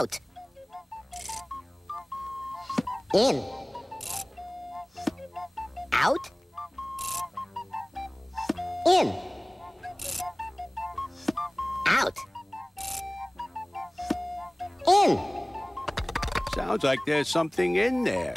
Out. In. Out. In. Out. In. Sounds like there's something in there.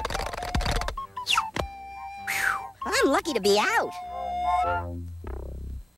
I'm lucky to be out.